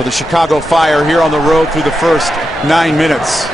for the Chicago Fire here on the road through the first nine minutes.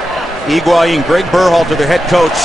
Higuain, Greg Berhalter, the head coach.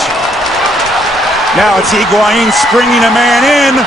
Now it's Higuain springing a man in.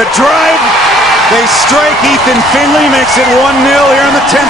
The drive. They strike. Ethan Finlay makes it 1-0 here in the 10th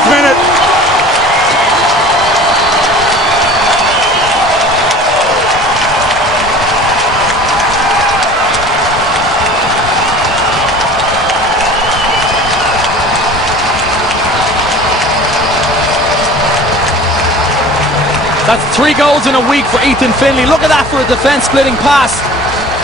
That's three goals in a week for Ethan Finlay. Look at that for a defence splitting pass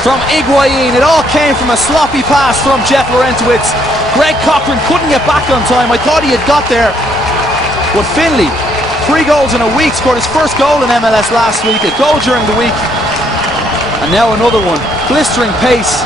from Higuain. It all came from a sloppy pass from Jeff Larentowicz. Greg Cochran couldn't get back on time. I thought he had got there. But Finlay, three goals in a week, scored his first goal in MLS last week, a goal during the week. And now another one. Blistering pace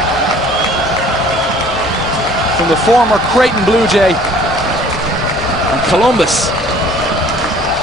from the former Creighton Blue Jay. And Columbus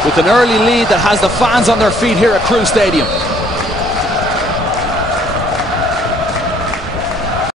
with an early lead that has the fans on their feet here at Crew Stadium.